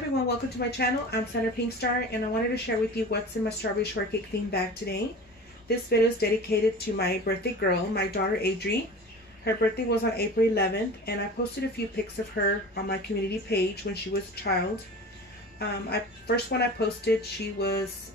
everyone, welcome to my channel. I'm Sandra Pinkstar and I wanted to share with you what's in my strawberry shortcake theme bag today. This video is dedicated to my birthday girl, my daughter Adri. Her birthday was on April 11th and I posted a few pics of her on my community page when she was a child. Um, I First one I posted, she was,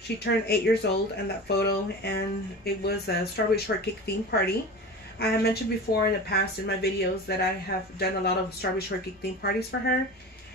she turned 8 years old in that photo and it was a strawberry shortcake theme party. I have mentioned before in the past in my videos that I have done a lot of strawberry shortcake theme parties for her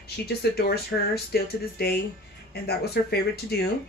she just adores her still to this day, and that was her favorite to do.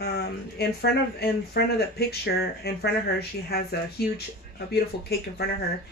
Um, in front of in front of the picture, in front of her, she has a huge, a beautiful cake in front of her,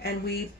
and we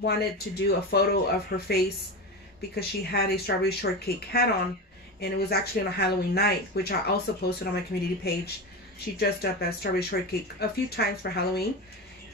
wanted to do a photo of her face because she had a strawberry shortcake hat on, and it was actually on a Halloween night, which I also posted on my community page. She dressed up as strawberry shortcake a few times for Halloween,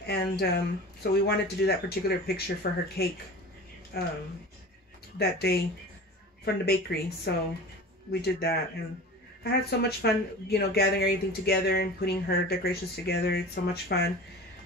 and um, so we wanted to do that particular picture for her cake. Um, that day from the bakery. So we did that and I had so much fun, you know, gathering everything together and putting her decorations together. It's so much fun.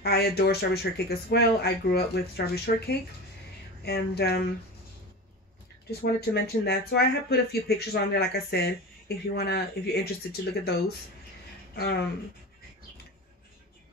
I adore strawberry shortcake as well. I grew up with strawberry shortcake and um, just wanted to mention that. So I have put a few pictures on there, like I said, if you wanna, if you're interested to look at those. Um,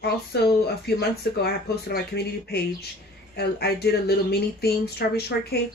also, a few months ago, I posted on my community page, uh, I did a little mini theme strawberry shortcake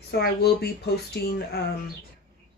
so I will be posting um,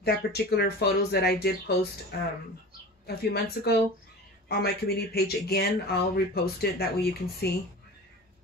that particular photos that I did post um, a few months ago on my community page again. I'll repost it. That way you can see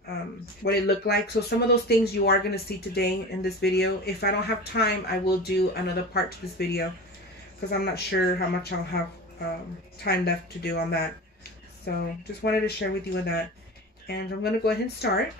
um, what it looked like. So some of those things you are going to see today in this video. If I don't have time, I will do another part to this video because I'm not sure how much I'll have um, time left to do on that. So just wanted to share with you with that. And I'm going to go ahead and start.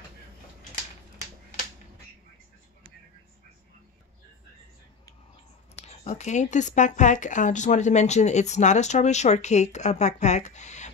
Okay, this backpack, I uh, just wanted to mention it's not a strawberry shortcake uh, backpack,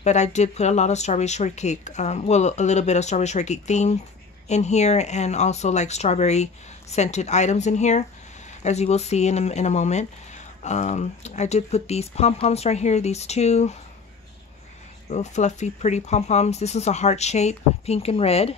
but I did put a lot of strawberry shortcake, um, well, a little bit of strawberry shortcake theme in here and also like strawberry scented items in here, as you will see in a, in a moment. Um, I did put these pom-poms right here, these two little fluffy, pretty pom-poms. This is a heart shape, pink and red.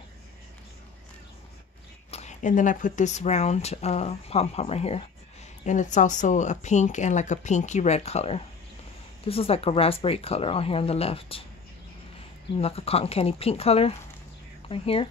And then I put this round uh, pom-pom right here and it's also a pink and like a pinky red color. This is like a raspberry color on here on the left. And like a cotton candy pink color right here.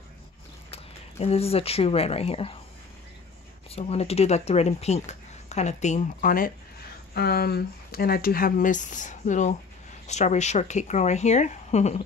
And this is a true red right here. So I wanted to do like the red and pink kind of theme on it. Um, and I do have Miss little strawberry shortcake girl right here.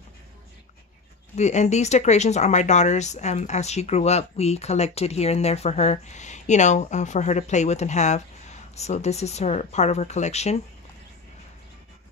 The, and these decorations are my daughter's. Um, as she grew up we collected here and there for her you know uh, for her to play with and have so this is her part of her collection.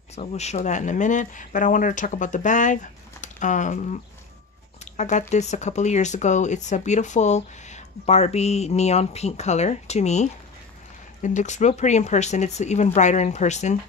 So we'll show that in a minute. But I wanted to talk about the bag. Um, I got this a couple of years ago. It's a beautiful Barbie neon pink color to me. It looks real pretty in person. It's even brighter in person.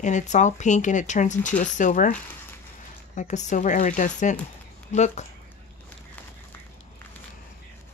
And it's all pink and it turns into a silver. Like a silver iridescent look.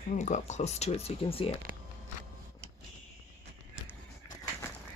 Let me go up close to it so you can see it.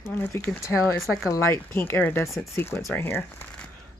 I don't know if you can tell, it's like a light pink iridescent sequence right here.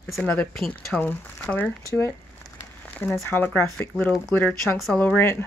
It's another pink tone color to it. And there's holographic little glitter chunks all over it.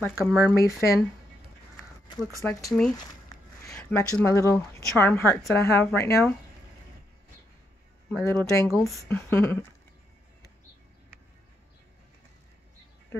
Like a mermaid fin, looks like to me. Matches my little charm hearts that I have right now. My little dangles. They're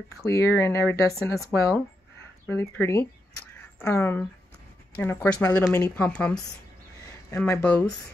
clear and iridescent as well. Really pretty. Um, and of course my little mini pom-poms and my bows.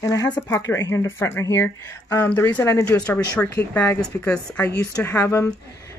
And it has a pocket right here in the front right here. Um, the reason I didn't do a strawberry shortcake bag is because I used to have them,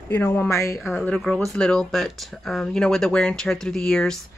you know, when my uh, little girl was little. But, um, you know, with the wear and tear through the years,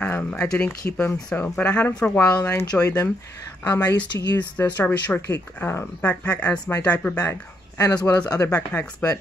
um, I didn't keep them. So, but I had them for a while and I enjoyed them. Um, I used to use the strawberry shortcake um, backpack as my diaper bag and as well as other backpacks. But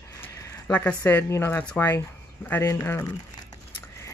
like I said, you know, that's why I didn't, um,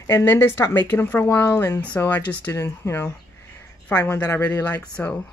and then they stopped making them for a while, and so I just didn't, you know, find one that I really liked, so,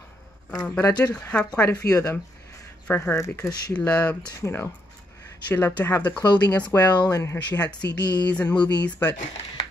um, but I did have quite a few of them for her because she loved, you know, she loved to have the clothing as well, and her, she had CDs and movies, but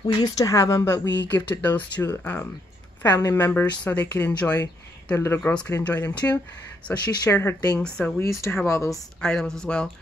we used to have them, but we gifted those to um, family members so they could enjoy, their little girls could enjoy them too. So she shared her things, so we used to have all those items as well.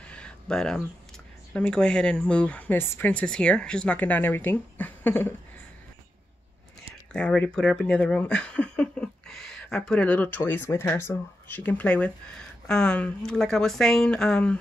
But um, let me go ahead and move Miss Princess here. She's knocking down everything. I already put her up in the other room. I put her little toys with her so she can play with. Um, like I was saying, um,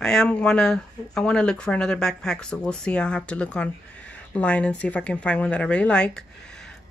I am wanna I wanna look for another backpack, so we'll see. I'll have to look online and see if I can find one that I really like,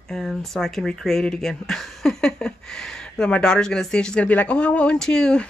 and so I can recreate it again. so my daughter's gonna see, it. she's gonna be like, "Oh, I want one too."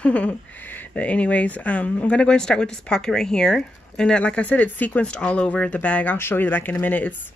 but anyways, um, I'm gonna go and start with this pocket right here, and like I said, it's sequenced all over the bag. I'll show you the back in a minute. It's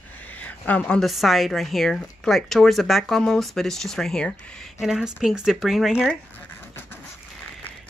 um, on the side right here, like towards the back almost, but it's just right here. And it has pink zippering right here.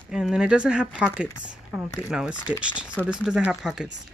And then it doesn't have pockets. I don't think, no, it's stitched. So this one doesn't have pockets.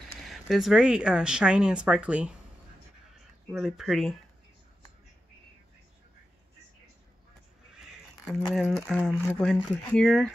But it's very uh, shiny and sparkly. Really pretty. And then um, I'll go ahead and go here.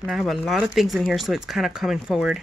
And I have a lot of things in here, so it's kind of coming forward.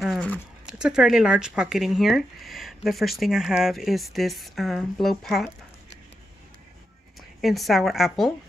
Um, it's a fairly large pocket in here. The first thing I have is this um, blow pop in sour apple.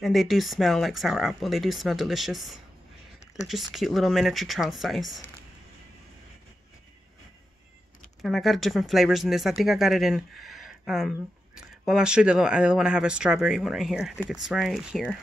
And they do smell like sour apple. They do smell delicious. They're just cute little miniature child size. And I got different flavors in this. I think I got it in, um, well, I'll show you the other one. I have a strawberry one right here. I think it's right here.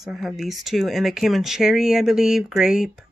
So I have these two. And they came in cherry, I believe, grape,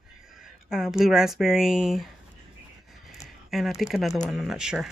uh, blue raspberry, and I think another one. I'm not sure.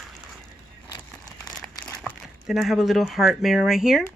Then I have a little heart mirror right here.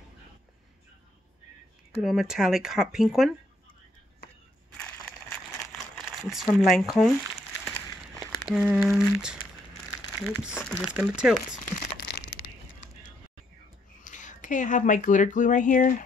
Little metallic hot pink one. It's from Lancome. And, oops, I'm just going to tilt. Okay, I have my glitter glue right here.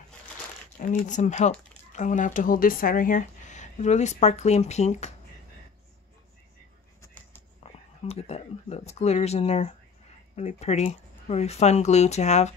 I need some help. I'm to have to hold this side right here. It's really sparkly and pink. Look at that. Those glitters in there. Really pretty. Really fun glue to have.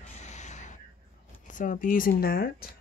So I'll be using that.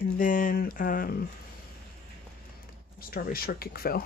And then um, strawberry shortcake fill.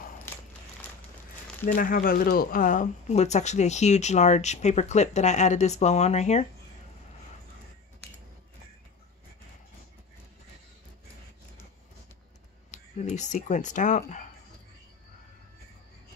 Then I have a little, uh, what's actually a huge, large paper clip that I added this bow on right here. Really sequenced out.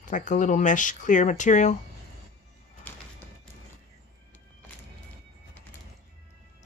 It's like a little mesh clear material.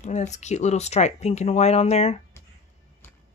And that's cute little stripe pink and white on there.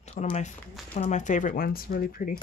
It's one of my one of my favorite ones, really pretty.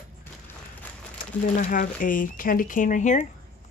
And then I have a candy cane right here.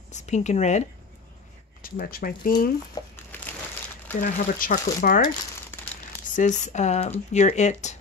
It's pink and red to match my theme. Then I have a chocolate bar. This is um, You're It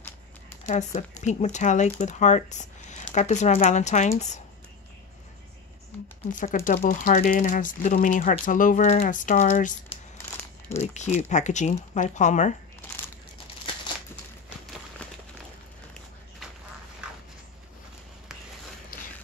has a pink metallic with hearts. Got this around Valentine's. It's like a double hearted and it has little mini hearts all over. Has stars. Really cute packaging by Palmer.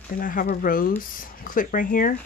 Then I have a rose clip right here.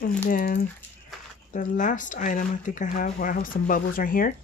And then the last item I think I have, well, I have some bubbles right here.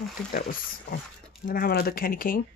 I think that was, oh, then I have another candy cane.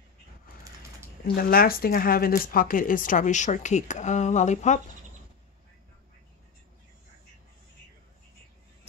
And the last thing I have in this pocket is strawberry shortcake uh, lollipop.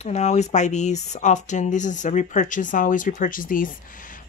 And I always buy these often. This is a repurchase. I always repurchase these.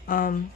Um,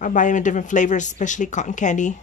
I buy them in different flavors, especially cotton candy.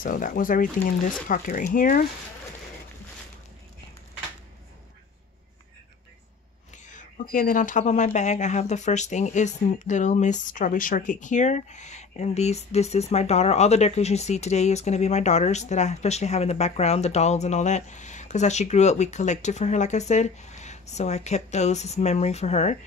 So that was everything in this pocket right here. Okay, and then on top of my bag, I have the first thing is Little Miss Strawberry Shortcake here. And these, this is my daughter. All the decorations you see today is going to be my daughter's that I especially have in the background, the dolls and all that. Because as she grew up, we collected for her, like I said. So I kept those as memory for her.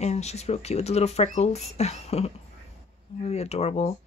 And she's real cute with the little freckles. really adorable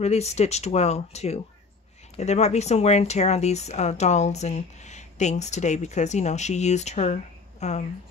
really stitched well too. There might be some wear and tear on these uh, dolls and things today because, you know, she used her, um,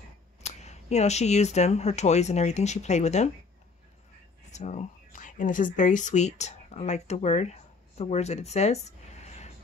you know, she used them, her toys and everything. She played with them. So, and this is very sweet. I like the word, the words that it says.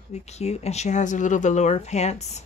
Really cute. And she has her little velour pants.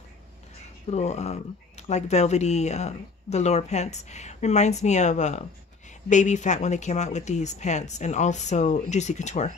Little, um, like velvety uh, velour pants. Reminds me of uh, Baby Phat when they came out with these pants and also Juicy Couture.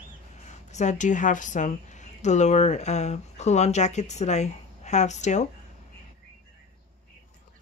Because I do have some velour uh, pull-on jackets that I have still.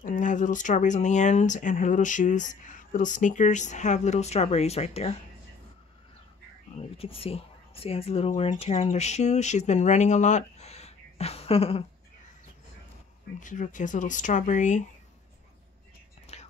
And it has little strawberries on the end and her little shoes, little sneakers have little strawberries right there. You can see. See, has a little wear and tear on their shoes. She's been running a lot. she has a little strawberry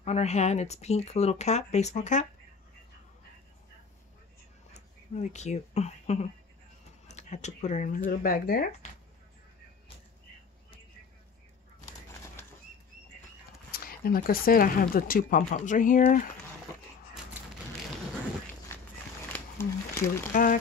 on her hand. It's pink, little cap, baseball cap. Really cute. Had to put her in my little bag there. And like I said, I have the two pom-poms right here. Peel it back.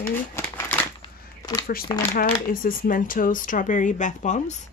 Okay. The first thing I have is this Mentos Strawberry Bath Bombs.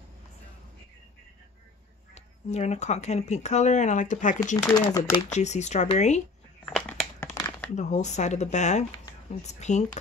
They're in a cotton pink color, and I like the packaging too. It has a big juicy strawberry. The whole side of the bag. It's pink.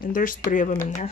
And there's three of them in there.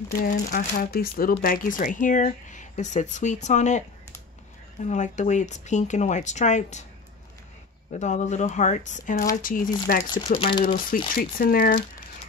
Then I have these little baggies right here. It said sweets on it. And I like the way it's pink and white striped with all the little hearts. And I like to use these bags to put my little sweet treats in there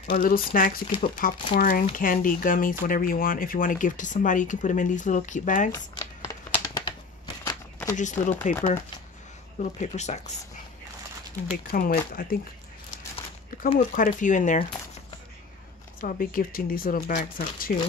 or little snacks. You can put popcorn, candy, gummies, whatever you want. If you want to give to somebody, you can put them in these little cute bags. They're just little paper, little paper sacks. And they come with, I think, they come with quite a few in there. So I'll be gifting these little bags out too.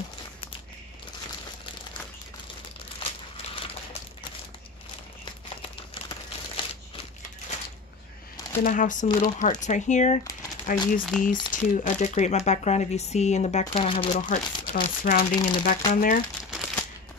Then I have some little hearts right here. I use these to uh, decorate my background. If you see in the background, I have little hearts uh, surrounding in the background there.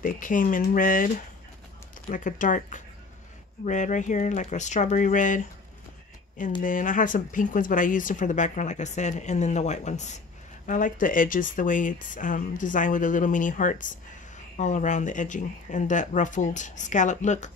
They came in red, like a dark red right here, like a strawberry red. And then I have some pink ones, but I used them for the background, like I said, and then the white ones. I like the edges, the way it's um, designed with the little mini hearts all around the edging and that ruffled scallop look.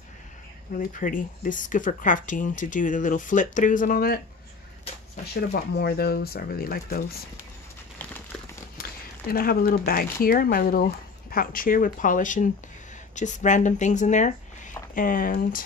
Really pretty. This is good for crafting to do the little flip throughs and all that. So I should have bought more of those. I really like those. Then I have a little bag here, my little pouch here with polish and just random things in there. And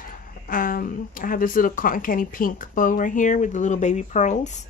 um, I have this little cotton candy pink bow right here with the little baby pearls.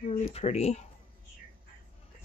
Really pretty.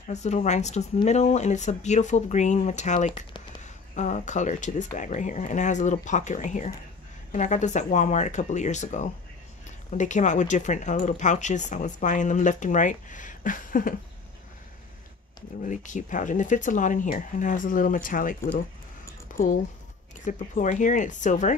Has little rhinestones in the middle, and it's a beautiful green metallic uh, color to this bag right here. And it has a little pocket right here. And I got this at Walmart a couple of years ago. When they came out with different uh, little pouches, I was buying them left and right. really cute pouch. And it fits a lot in here. And it has a little metallic little pull, zipper pull right here. And it's silver.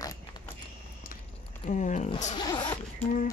And here.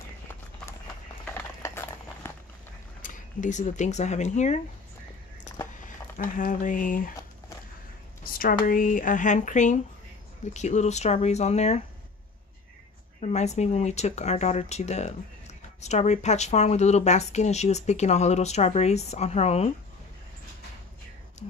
These are the things I have in here. I have a strawberry uh, hand cream. The cute little strawberries on there. Reminds me when we took our daughter to the strawberry patch farm with a little basket and she was picking all her little strawberries on her own.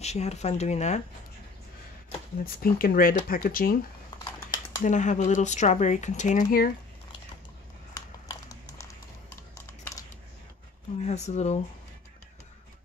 She had fun doing that. And it's pink and red, the packaging. Then I have a little strawberry container here. It has a little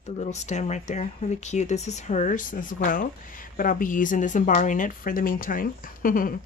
the little stem right there. Really cute. This is hers as well but I'll be using this and borrowing it for the meantime.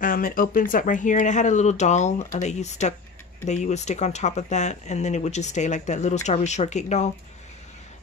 Um, it opens up right here and it had a little doll that you stuck that you would stick on top of that and then it would just stay like that little strawberry shortcake doll.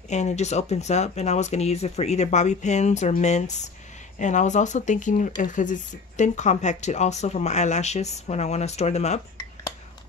And it just opens up and I was going to use it for either bobby pins or mints. And I was also thinking because uh, it's thin compacted also for my eyelashes when I want to store them up.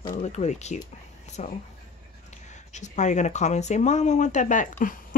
It'll look really cute so She's probably going to call me and say, Mom, I want that back.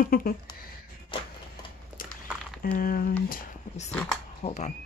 and let me see. Hold on.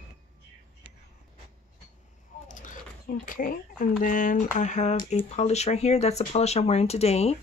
Okay, and then I have a polish right here. That's the polish I'm wearing today. In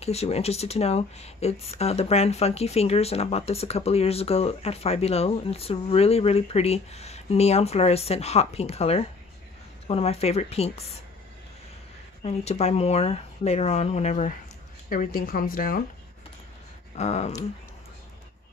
case you were interested to know, it's uh, the brand Funky Fingers, and I bought this a couple years ago at Five Below, and it's a really, really pretty neon fluorescent hot pink color. It's one of my favorite pinks. I need to buy more later on whenever everything comes down um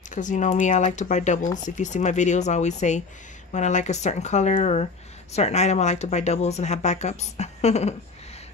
because you know me I like to buy doubles if you see my videos I always say when I like a certain color or certain item, I like to buy doubles and have backups,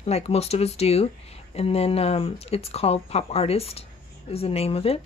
like most of us do. And then um, it's called Pop Artist is the name of it.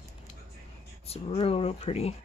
It's real, real pretty.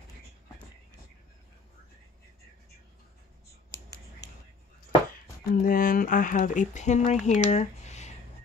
And then I have a pin right here.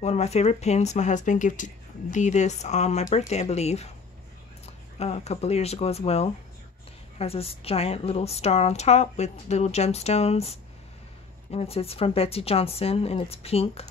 One of my favorite pins. My husband gifted me this on my birthday, I believe. Uh, a couple years ago as well. Has this giant little star on top with little gemstones. And it says from Betsey Johnson and it's pink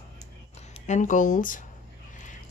and gold.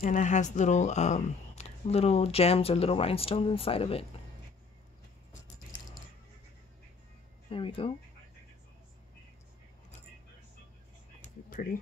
And it has little um, little gems or little rhinestones inside of it. There we go. pretty.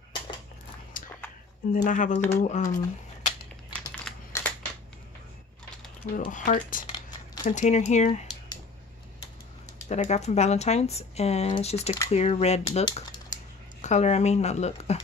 And then I have a little um, little heart container here that I got from Valentine's and it's just a clear red look. Color I mean not look.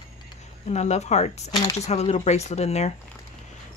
And I love hearts and I just have a little bracelet in there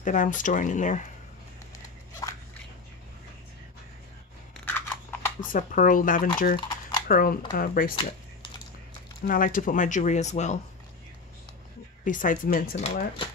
that I'm storing in there. It's a pearl lavender pearl uh, bracelet. And I like to put my jewelry as well besides mints and all that.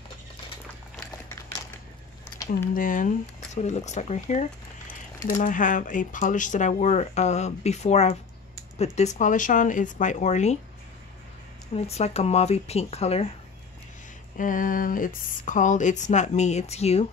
And then what it looks like right here. Then I have a polish that I wore uh, before I put this polish on. It's by Orly. And it's like a mauve pink color. And it's called It's Not Me, It's You.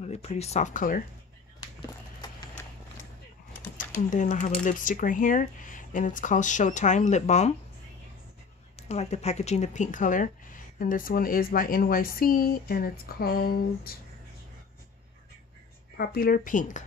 Really pretty soft color. And then I have a lipstick right here. And it's called Showtime Lip Balm. I like the packaging, the pink color. And this one is by NYC and it's called Popular Pink.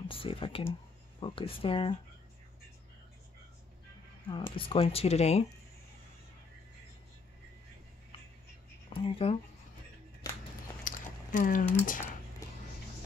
Let's see if I can focus there. Uh, it's going to today. There you go. And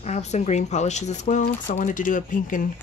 I have some green polishes as well. So I wanted to do a pink and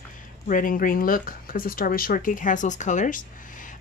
red and green look because the Strawberry Shortcake has those colors.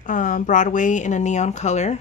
Um, Broadway in a neon color.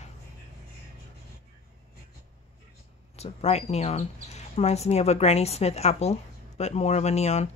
It's a bright neon. Reminds me of a Granny Smith apple, but more of a neon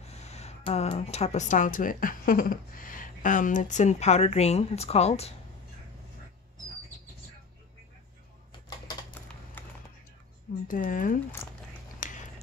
uh, type of style to it. um, it's in powder green, it's called. And then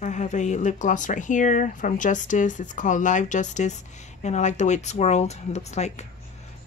I have a lip gloss right here from Justice. It's called Live Justice and I like the way it's swirled. It looks like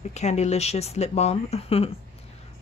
a Candylicious lip balm.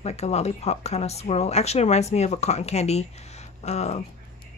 like a lollipop kind of swirl. Actually reminds me of a cotton candy. Uh,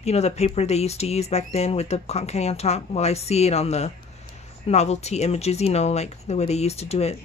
you know the paper they used to use back then with the cotton candy on top? Well, I see it on the novelty images, you know, like the way they used to do it.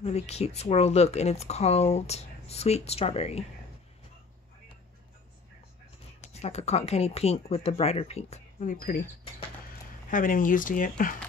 Really cute swirl look, and it's called Sweet Strawberry. It's like a cotton candy pink with the brighter pink. Really pretty. Haven't even used it yet.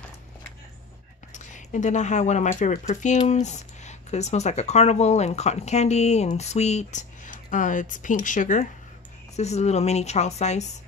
And then I have one of my favorite perfumes because it smells like a carnival and cotton candy and sweet. Uh, it's pink sugar. So this is a little mini child size.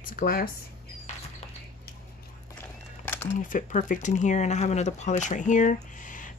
It's a glass. And it fit perfect in here. And I have another polish right here.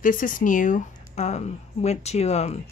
This is new. Um, went to um,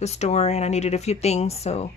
the store and I needed a few things. So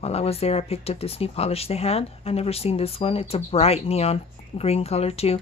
while I was there, I picked up this new polish they had. I never seen this one. It's a bright neon green color too.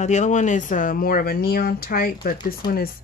Uh, the other one is uh, more of a neon type, but this one is,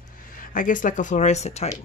I guess, like a fluorescent type.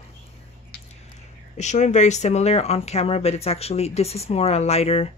It's showing very similar on camera, but it's actually, this is more a lighter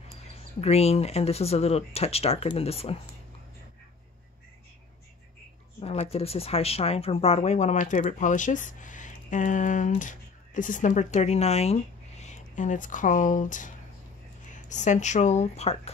green, and this is a little touch darker than this one. I like that it says High Shine from Broadway, one of my favorite polishes. And this is number 39, and it's called Central Park.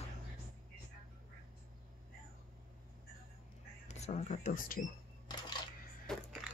So I got those two.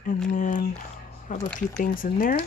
And then I have a few things in there.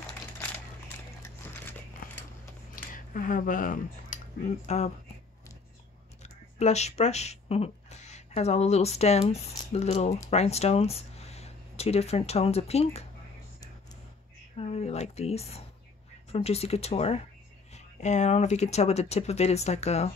I have um, a, a uh, blush brush. Mm-hmm. Has all the little stems, the little rhinestones, two different tones of pink. I really like these from Juicy Couture. And I don't know if you can tell, but the tip of it is like a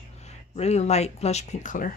really light blush pink color.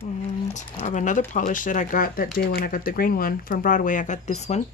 And I have another polish that I got that day when I got the green one from Broadway. I got this one.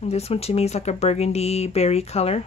And this one to me is like a burgundy berry color.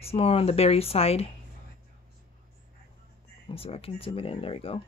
It's more on the berry side. So I can zoom it in. There we go.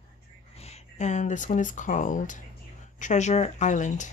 And this one is called Treasure Island.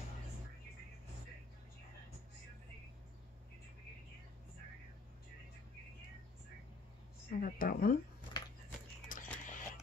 I got that one.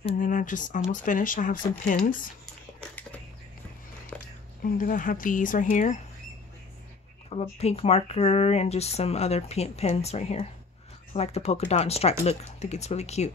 And then I just almost finished. I have some pins. And then I have these right here. I have a pink marker and just some other pins right here. I like the polka dot and stripe look. I think it's really cute.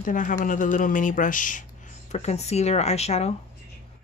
Then I have another little mini brush for concealer eyeshadow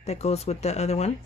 that goes with the other one.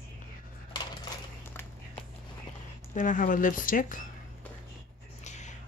Then I have a lipstick.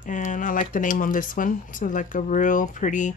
And I like the name on this one. So like a real pretty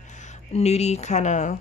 nudie kind of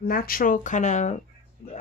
natural kind of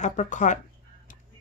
apricot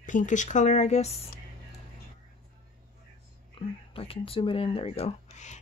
pinkish color, I guess. Mm, I can zoom it in. There we go.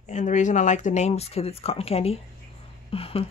And the reason I like the name is because it's cotton candy. and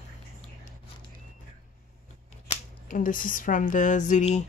this is from the Zudy,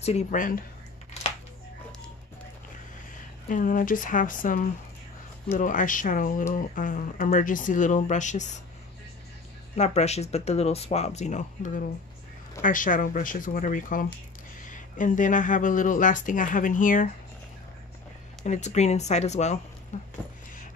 Zudy brand. And then I just have some little eyeshadow, little uh, emergency little brushes. Not brushes, but the little swabs, you know, the little eyeshadow brushes or whatever you call them. And then I have a little, last thing I have in here, and it's green inside as well. I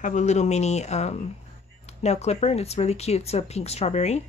have a little mini um, nail clipper, and it's really cute. It's a pink strawberry.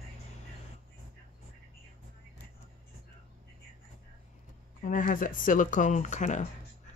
And it has that silicone kind of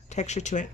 texture to it.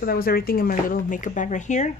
So that was everything in my little makeup bag right here.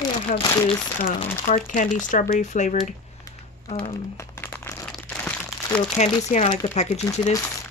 I have this um, hard candy strawberry flavored um, little candies here. And I like the packaging to this.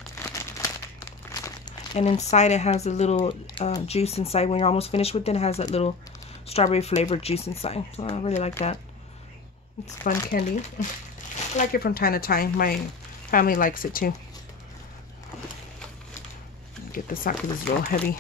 And inside it has a little uh, juice inside. When you're almost finished with it, it has that little strawberry flavored juice inside. So I really like that. It's fun candy. I like it from time to time. My family likes it too. Get this out because it's real heavy.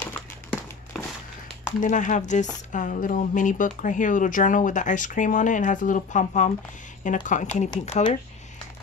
And then I have this uh, little mini book right here, a little journal with the ice cream on it. and has a little pom-pom in a cotton candy pink color.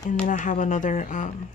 And then I have another, um,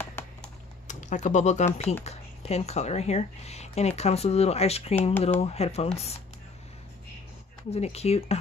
like a bubblegum pink pen color right here. And it comes with little ice cream, little headphones. Isn't it cute?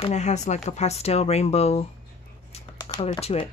And it has like a pastel rainbow color to it.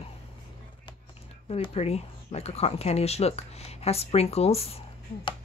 Really pretty, like a cotton candy-ish look. Has sprinkles,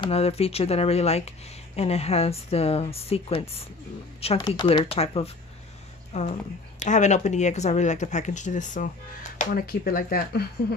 another feature that I really like and it has the sequence chunky glitter type of um, I haven't opened it yet because I really like the package to this so I want to keep it like that.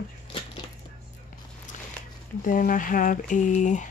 Then I have a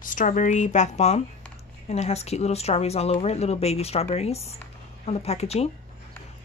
strawberry bath bomb and it has cute little strawberries all over it little baby strawberries on the packaging.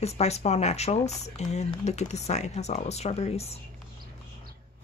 It's by Spa Naturals and look at the side it has all the strawberries.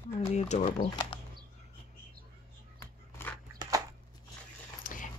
Really adorable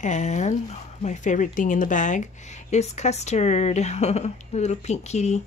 And my favorite thing in the bag is custard, the little pink kitty,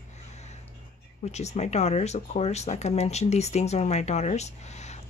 which is my daughter's, of course. Like I mentioned, these things are my daughter's.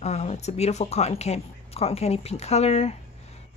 Um, it's a beautiful cotton, can cotton candy pink color.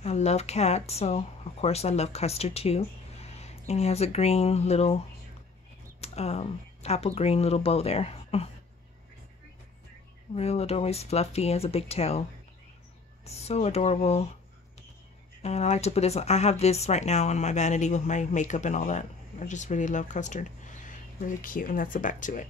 I love cats, so of course I love custard too. And he has a green little, um, apple green little bow there. Real adorable, he's fluffy, has a big tail. So adorable. And I like to put this, I have this right now on my vanity with my makeup and all that. I just really love custard. Really cute. And that's the back to it.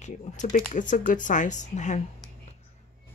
Cute. It's a big, it's a good size.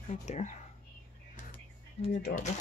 Right there. Really adorable.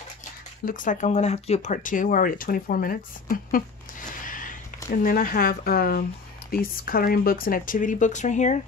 Looks like I'm going to have to do a part two. We're already at 24 minutes. and then I have um, these coloring books and activity books right here.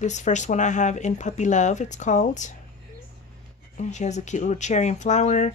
This first one I have in Puppy Love, it's called. And she has a cute little cherry and flower.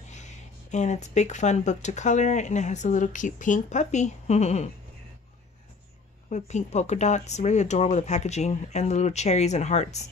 And it's big fun book to color. And it has a little cute pink puppy. with pink polka dots. Really adorable the packaging. And the little cherries and hearts.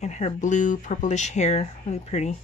And her blue purplish hair. Really pretty.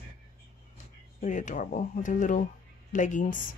Really adorable. With her little leggings.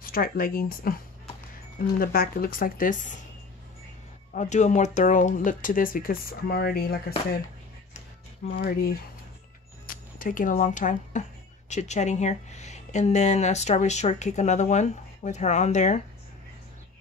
Striped leggings. and in the back it looks like this. I'll do a more thorough look to this because I'm already, like I said, I'm already taking a long time chit-chatting here. And then a strawberry shortcake, another one with her on there.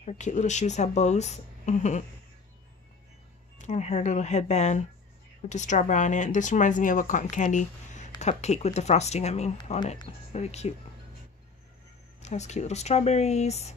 Her cute little shoes have bows. and her little headband with the strawberry on it. This reminds me of a cotton candy cupcake with the frosting, I mean, on it. Really cute. Has cute little strawberries.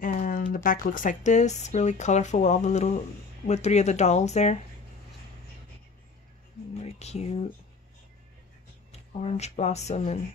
And the back looks like this. Really colorful with all the little, with three of the dolls there. Very cute. Orange Blossom and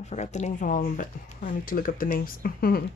I forgot the names of all of them, but I need to look up the names. I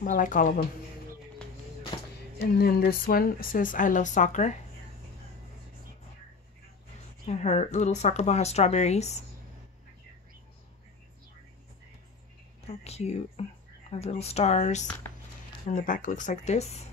like all of them. And then this one says, I love soccer. And her little soccer ball has strawberries. How cute. Has little stars. And the back looks like this.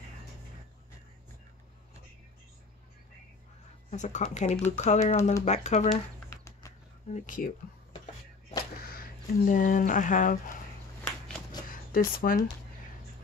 Has a cotton candy blue color on the back cover. Really cute. And then I have this one.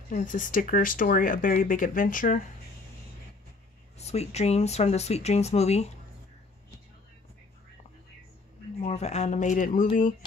It's a sticker story, A Very Big Adventure. Sweet Dreams from the Sweet Dreams movie. More of an animated movie.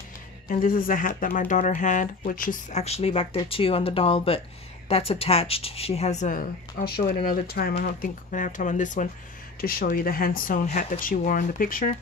And this is a hat that my daughter had, which is actually back there too on the doll, but that's attached. She has a, I'll show it another time. I don't think I'm going to have time on this one to show you the hand sewn hat that she wore in the picture.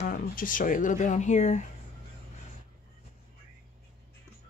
Um, just show you a little bit on here.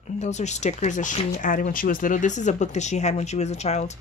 And those are stickers that she added when she was little. This is a book that she had when she was a child.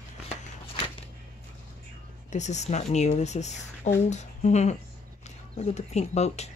This is not new. This is old. Look at the pink boat.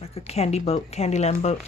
Like a candy boat, Candyland boat.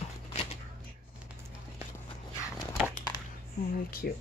Really cute.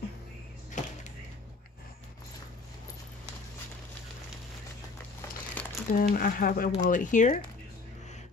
Then I have a wallet here.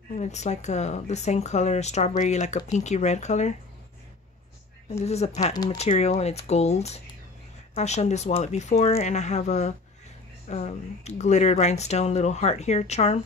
And it's like a, the same color, strawberry, like a pinky red color. And this is a patent material and it's gold. I've shown this wallet before and I have a um, glittered rhinestone little heart here charm.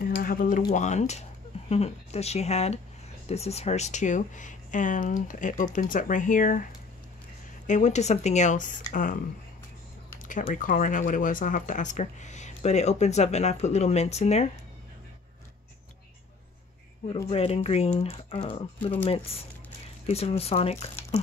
And I have a little wand that she had. This is hers too and it opens up right here. It went to something else um, can't recall right now what it was I'll have to ask her. But it opens up and I put little mints in there. Little red and green uh, little mints. These are from Sonic.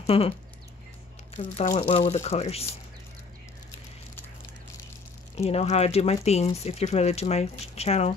Because that went well with the colors. You know how I do my themes if you're familiar to my channel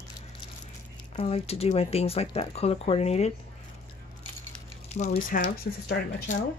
I like to do my things like that color coordinated always have since I started my channel.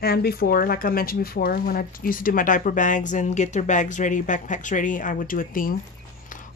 And before, like I mentioned before, when I used to do my diaper bags and get their bags ready, backpacks ready, I would do a theme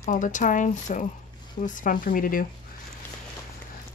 all the time. So it was fun for me to do.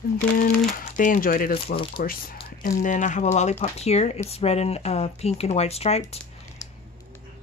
And then they enjoyed it as well, of course. And then I have a lollipop here. It's red and uh, pink and white striped.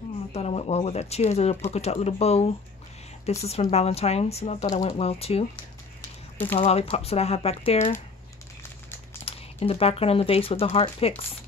I thought I went well with that too. Has a little polka dot little bow. This is from Valentine's, and I thought I went well too. With my lollipops that I have back there in the background on the base with the heart picks.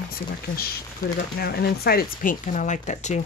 Let's see if I can put it up now. And inside it's pink, and I like that too.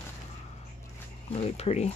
Really pretty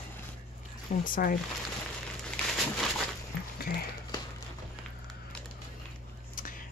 inside. Okay.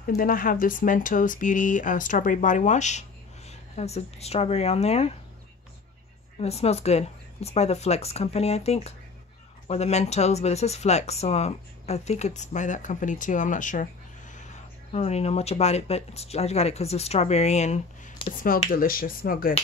And then I have this Mentos Beauty uh, Strawberry Body Wash. Has a strawberry on there. And it smells good. It's by the Flex company, I think. Or the Mentos, but this is Flex, so um, I think it's by that company too. I'm not sure. I don't really know much about it, but I got it because it's strawberry and it smelled delicious. Smell good.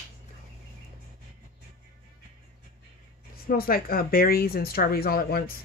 It smells like uh, berries and strawberries all at once.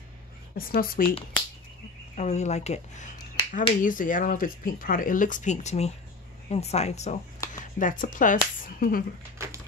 It smells sweet. I really like it. I haven't used it yet. I don't know if it's pink product. It looks pink to me inside, so that's a plus.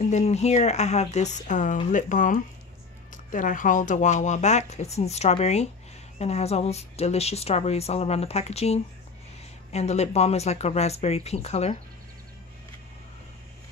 And then here I have this uh, lip balm that I hauled a while, while back. It's in strawberry and it has all those delicious strawberries all around the packaging. And the lip balm is like a raspberry pink color.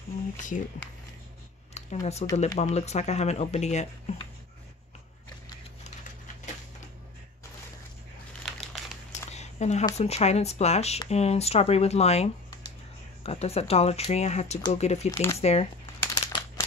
Really cute. And that's what the lip balm looks like. I haven't opened it yet. And I have some Trident Splash and strawberry with lime. Got this at Dollar Tree. I had to go get a few things there.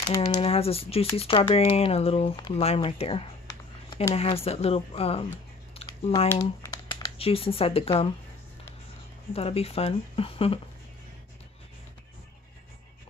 And then it has this juicy strawberry and a little lime right there. And it has that little um, lime juice inside the gum. That'll be fun.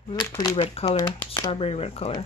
Real pretty red color, strawberry red color.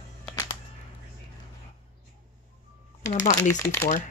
And I bought these before.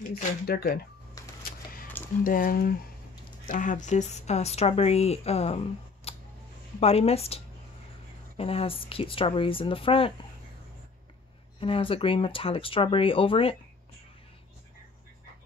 These are, they're good. And then I have this uh, strawberry um, body mist. And it has cute strawberries in the front. And it has a green metallic strawberry over it.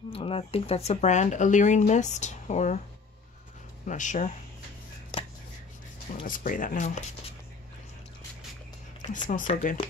And I think that's a brand Alluring Mist. Or, I'm not sure. I'm to spray that now. It smells so good.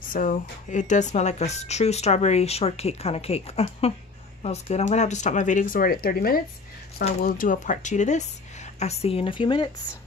So it does smell like a true strawberry shortcake kind of cake. smells good. I'm to have to stop my video because we're at 30 minutes. So I will do a part two to this. I'll see you in a few minutes.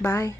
Bye.